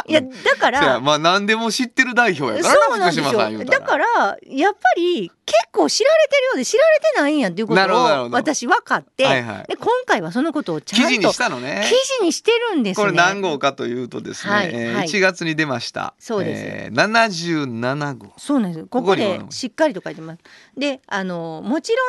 いやだからまあ何でも知ってる代表やからな福島さん言うだからやっぱり結構知られてるようで知られてないんやっていうことを私分かって、はいはい。で今回はそのことをちゃんと記事にしたのね。記事にしてるんですね。これ何号かというとですね、はいえーはい。1月に出ました。そうです。えー、77号。そうなんですここでもしっかりと書いてます。であのもちろ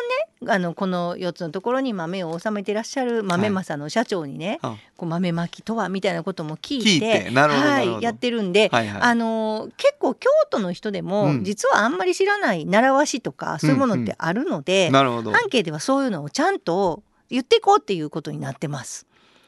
んねあのこの4つのところに豆を収めてらっしゃる豆政の社長にね、あこう豆まきとはみたいなことも聞いて聞いてなるほどなるほどはい、やってるんで、はいはい。あの結構京都の人でも、うん。実はあんまり知らない習わしとかそういうものってあるので、なるほど。半径ではそういうのをちゃんと言っていこうっていうことになってます。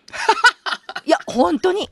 いや本当に。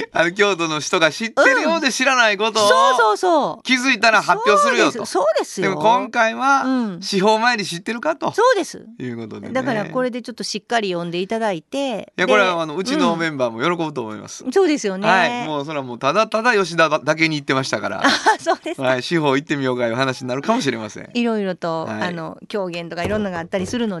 あの京都の人が知ってるようで知らないことを、そうそうそう。気づいたら発表するよと。そうです。よ。でも今回は、うん。司法前に知ってるかと。そうです。いうことでね。だからこれでちょっとしっかり読んでいただいていやこれはあのうちのメメンバーも喜ぶと思います、そうですよね、はい。もうそれはもうただただ吉田だけに言ってましたから。あ そうです、はい。司法行ってみようかいう話になるかもしれません。いろいろと、はい。あの狂言とかいろんなのがあったりするの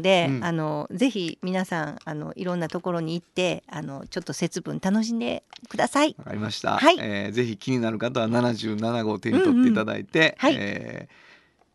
で、うん。あのぜひ皆さんあのいろんなところに行ってあのちょっと節分楽しんでください。わかりました、はい。えーぜひ気になる方は77号を手に取っていただいて、うんうんはいえ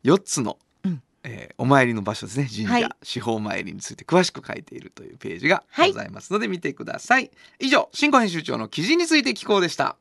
4つの、うん。えーお参りの場所ですね。神社、はい。司法参りについて詳しく書いているというページがはい。ございますので見てください、以上新語編集長の記事について聞こうでした。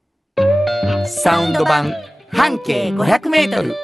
サウンド版半径500メートル。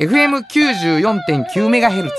FM94.9 メガヘルツ。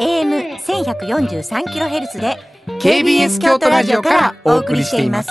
AM 1143キロヘルツで KBS 京都ラジオからお送りしています。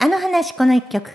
あの話この一曲。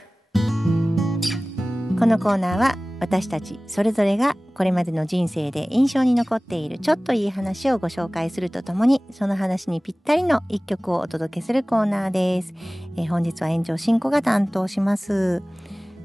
このコーナーは私たちそれぞれがこれまでの人生で印象に残っているちょっといい話をご紹介するとともにその話にぴったりの一曲をお届けするコーナーです、えー本日は炎上進行が担当します。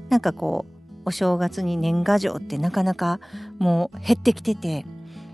なんかこうお正月に年賀状ってなかなかもう減ってきてて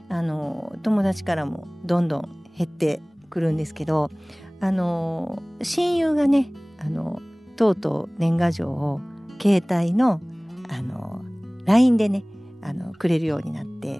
あの友達からもどんどん減ってくるんですけどあの親友がねあのとうとう年賀状を携帯のあの LINE でねあのくれるようになって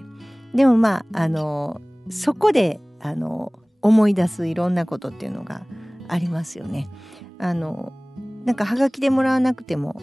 でもまああのそこであの思い出すいろんなことっていうのがありますよね。あのなんかはがきでもらわなくても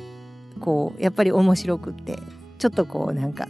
こうやっぱり面白くってちょっとこうなんか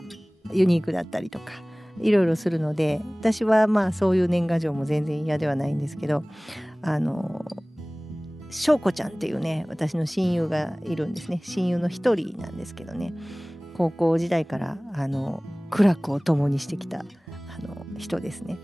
ユニークだったりとかいろいろするので私はまあそういう年賀状も全然嫌ではないんですけどあの翔子ちゃんっていうね私の親友がいるんですね親友の一人なんですけどね高校時代からあの苦楽を共にしてきたあの人ですね。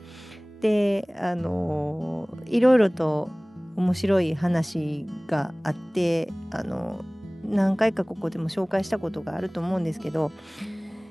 であのいろいろと面白い話があってあの何回かここでも紹介したことがあると思うんですけど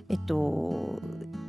えっと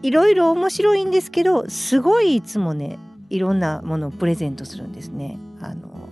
いろいろ面白いんですけどすごいいつもねいろんなものをプレゼントするんですねあの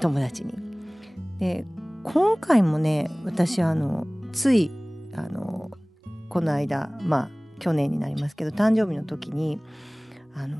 友達に。で今回もね私あのついあのこの間まあ去年になりますけど誕生日の時にあの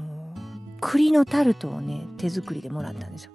栗のタルトをね手作りでもらったんですよ。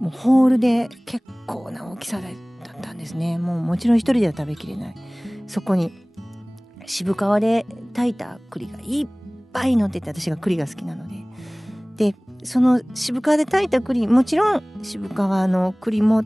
もうホールで結構な大きさだったんですね。もうもちろん一人では食べきれない。そこに渋皮で炊いた栗がいっぱい乗ってて私が栗が好きなので。でその渋皮で炊いた栗もちろん渋皮の栗も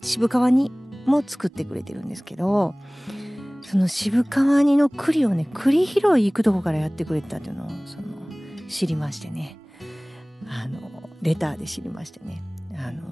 渋皮煮も作ってくれてるんですけどその渋皮煮の栗をね栗拾い行くとこからやってくれてたっていうのをその知りましてねあのレターで知りましてねあの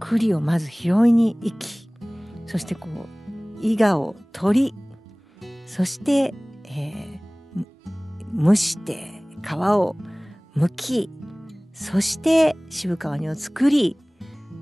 栗をまず拾いに行きそしてこう伊賀を取りそして、えー蒸して皮を剥きそして渋皮煮を作り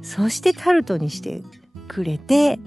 そしてタルトにしてくれて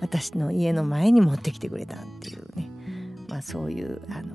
私の家の前に持ってきてくれたっていうね、まあ、そういうあの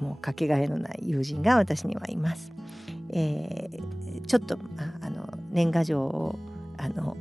もうかけがえのない友人が私にはいます。えーちょっとああの年賀状をあの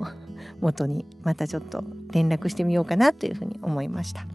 元にまたちょっと連絡してみようかなというふうに思いました。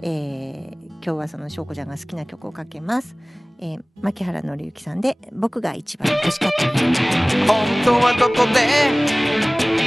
えー今日はその翔子ちゃんが好きな曲をかけます。えー、牧原紀之さんで僕が一番。欲しかった本当はどこで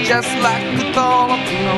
？Just like 登録の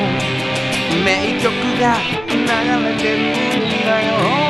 名曲が流れてるんだよ。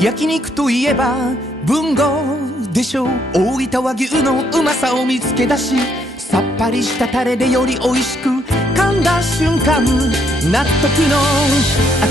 焼肉といえば文豪でしょう？大分和牛のうまさを見つけ出しさっぱりしたタレでより美味しく噛んだ瞬間納得の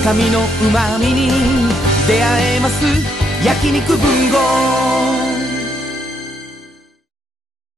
赤身のうまみに出会えます。焼肉文豪。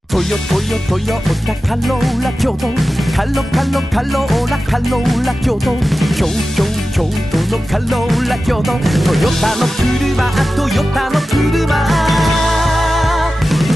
トヨトヨトヨタカローラ京都。カロカロカローラカローラ京都。京京京都のカローラ京都。トヨタの車トヨタの車。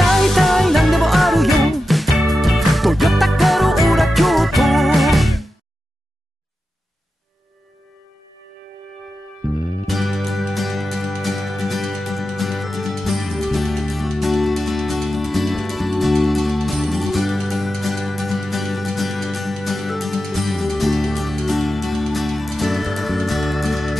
大体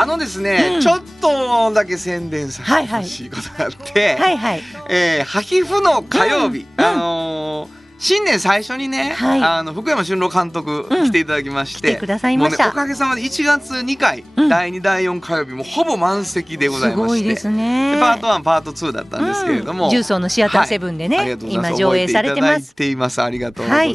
あのですね、うん。ちょっとだけ宣伝さはいはいせてほしいことがあって、はいはい。えー、ハヒフの火曜日、うん。あのー新年最初にね、はい。あの福山俊郎監督うん。来ていただきまして、来てくださいました。もうね、おかげさまで1月2回、うん。第2第4火曜日もほぼ満席でございすまして。ごいですね。でパート1パート2だったんですけれども、うん。重曹のシアターセブンでね、はい。今上映されてます。ています。ありがとうご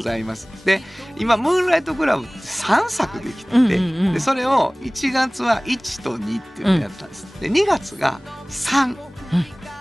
ざいます、で今ムーンライトクラブって3作できてて、うんうんうん。でそれを1月は1と2っていうのをやったんです、で2月が3、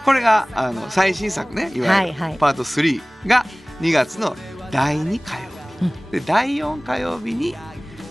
これがあの最新作ねいわゆるはいはい。パート3が2月の第2火曜日、で第4火曜日に、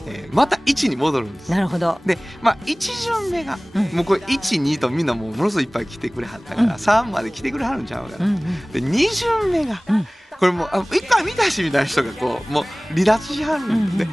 えーまた1に戻るんです。なるほど。でまあ1巡目が、うん。もうこれ12とみんなもうものすごいいっぱい来てくれはったから、うん。3まで来てくれはるんちゃうかな、うんうん。で2巡目が、うん。これもうあ1回見たしみたいな人がこうもう離脱しはるんで、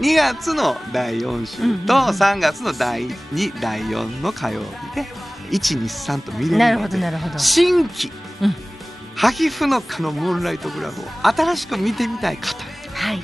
2月の第4週とうんうんうん。3月の第2第4の火曜日で123と見れるのでなるほどなるほど。新規、うんハヒフノカのムーンライトクラブを新しく見てみたい方、はい。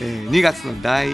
えー2月の第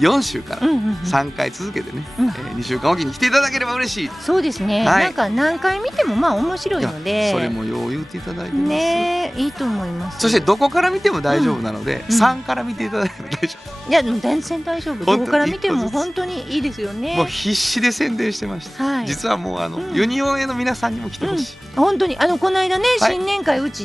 4週からうんうんうん。3回続けてね、うん。えー2週間おきに来ていただければ嬉しい。そうですね、はい。なんか何回見てもまあ面白いので。それもよう言っていただいてます、ねいいと思います。そしてどこから見ても大丈夫なので、うん。3から見ていただければ大丈いやでも全然大丈夫。どこから見ても本当にいいですよ夫、ね。もう必死で宣伝してました、はい。実はもうあの、うん。ユニオンへの皆さんにも来てほし本当に。あのこの間ね、はい。新年会うち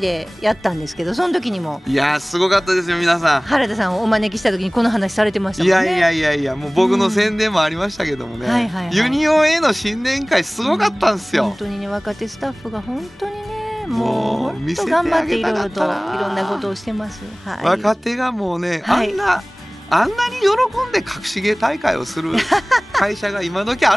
でやったんですけどその時にも。い、いやーすごかったですよ皆さ原田さんをお招きした時にこの話されてましたんいもんね。やいやいやいやもう僕の宣伝もありましたけどもね、はいはいはい。ユニオンへの新年会すごかったんですよ、本当にね若手スタッフが本当にねもう本当見せて頑張っていろいろあげたといろんなことをしてます。はい。若手がもうね、はい。あんなあんなに喜んで隠し芸大会をする 会社が今時あ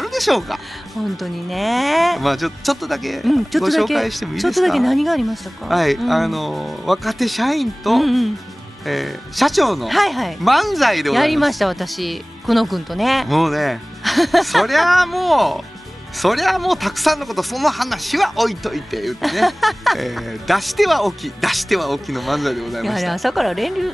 るでしょうか？本当にね。まあちょちょっとだけうんちょっご紹介してもいいちょっとですかだけ何がありましたか？はい、うん。あの若手社員と、うんうんえー社長のはいはい。漫才でございます。やりました私。久野くんとね。もうね、そりゃあもう。そりゃあもうたくさんのことその話は置いといて言ってね、えー出しては起き出しては起きの漫才でございました。朝から練習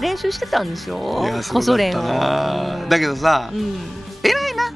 練習してたんですよ。いやすごかった小ソ連を。だけどさう、ん。偉いな。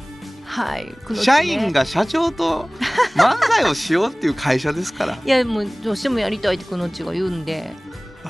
はいね。社員が社長と漫才をしようっていう会社ですから。いやもうどうしてもやりたいって久野っちが言うんで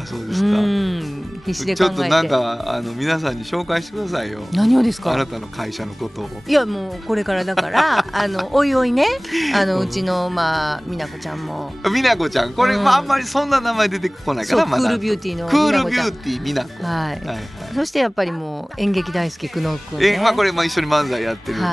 あそううですか。ん。必死でちょっとなんかあの皆さんに紹介してくださいよ。何をですか？あなたの会社のことを。いやもうこれからだから あのおいおいね。あのうちのまあ美奈子ちゃんも。美奈子ちゃん。これ、うん。まああんまりそんな名前出てこないからまだ。クールビューティーのクールビューティー美奈子はい。はいはい。そしてやっぱりもう演劇大好き久野くんね。えまあこれも一緒に漫才やってるね、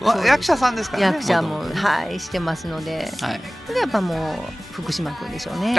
はい。役者さんですからね役者もはいしてますので。はい。でやっぱもう福島くんでしょうね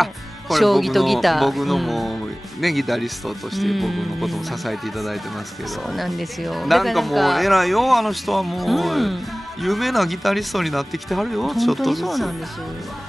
将棋とギター。僕の僕のもうね、ギタリストとしてうん。僕のことも支えていただいてますけど、そうなんですよ。なんかもう偉いよあの人はもう、うん。有名なギタリストになってきてはるよちょっとずつ。そうなんです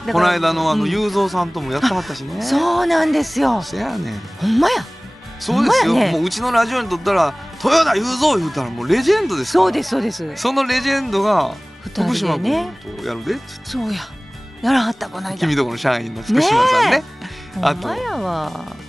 だこの間のあのうん。雄三さんともやってはったしね。そうなんですよ。せやねん。ほんまや。そうですよ、もううちのラジオにとったら豊田雄三言うたらもうレジェンドですから。そうですそうですそのレジェンドが二福島君とやるでっつってそうややらはったこないだ。君とこの社員の福島さんね。あと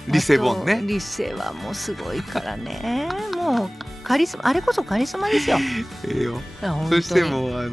リセボンね。リセはもうすごいからね。もうカリスマあれこそカリスマですよ。ええよ。そしてもうあの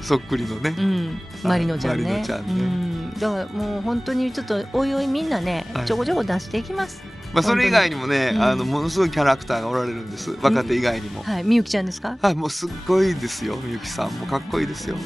そっくりのね。うん、マリノちゃんね。ね。うん、だからもう本当にちょっとおいおいみんなね、はい。ちょこちょこ出していきます。まあそれ以外ににもね、うん。あのものすごいキャラクターがおられるんです。若手以外にも、はい。みゆきちゃんですか？はいもうすっごいですよ。みゆきさんもかっこいいですよ、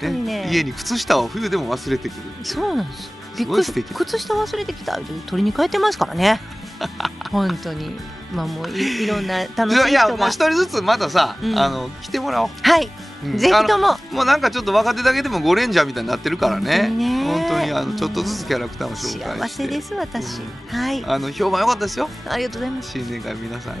本当にね。家に靴下を冬でも忘れてくるそうなんです。びっくり靴下忘れてきた取りに帰ってますからね。本当にまあもういいろんな楽しいいやもう一人ずつまたさ、うん。あの来てもらおう、はい。うん。ぜひとも。もうなんかちょっと若手だけでもゴレンジャーみたいになってるからね。本当にあうんのちょっとずつキャラクターを紹介して。幸せです私、うん。はい。あの評判良かったですよ。ありがとうございます。新年会皆さん。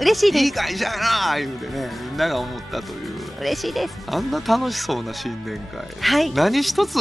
嬉しいです。いい会社やなあ言うてねみんなが思ったという。嬉しいです。あんな楽しそうな新年会。はい。何一つ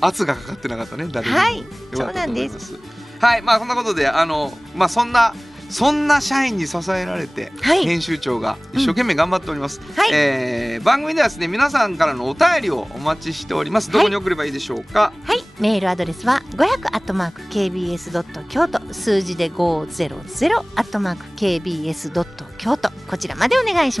圧がかかってなかったね誰にも。はい。そうなんです。はい。まあこんなことであのまあそんなそんな社員に支えられて、はい。編集長が一生懸命頑張っております、はい。えー番組ではですね皆さんからのお便りをお待ちしております。どこに送ればいいでしょうか、はい、メールアドレスは500アットマーク KBS ドット京都。数字で500アットマーク KBS ドット京都。こちらまでお願いし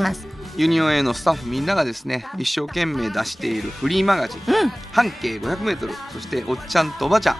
ます。ユニオン A のスタッフみんながですね一生懸命出しているフリーマガジン、うん。半径 500m そしておっちゃんとおばちゃん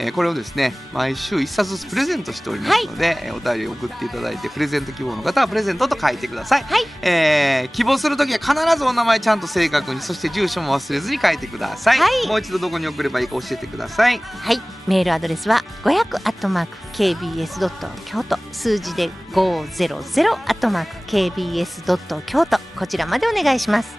えーこれをですね毎週一冊ずつプレゼントしておりますので、えーお便りを送っていただいてプレゼント希望の方はプレゼントと書いてください、はい。えー希望するときは必ずお名前ちゃんと正確にそして住所も忘れずに書いてください、はい。もう一度どこに送ればいいか教えてください。はい、メールアドレスは500アットマーク KBS ドット京都数字で500アットマーク KBS ドット京都こちらまでお願いします。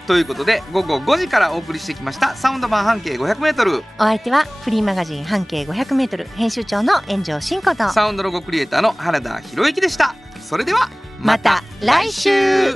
ということで午後5時からお送りしてきました。サウンド版半径 500m お相手はフリーマガジン半径500メートル編集長の炎上真子と。サウンドロゴクリエイターの原田博之でした。それではまた来週。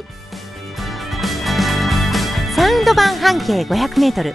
サウンド版半径500メートル。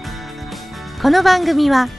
この番組は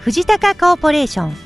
藤高コーポレーション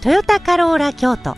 トヨタカローラ京都。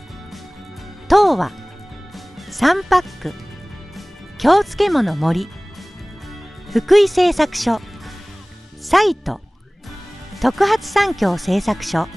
東和サンパック。京漬物森。福井製作所。サイト。特発産業製作所。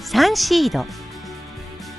サンシード。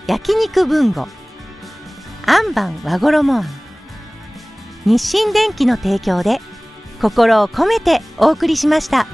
焼肉文吾アンバン和衣あん日清電機の提供で心を込めてお送りしました。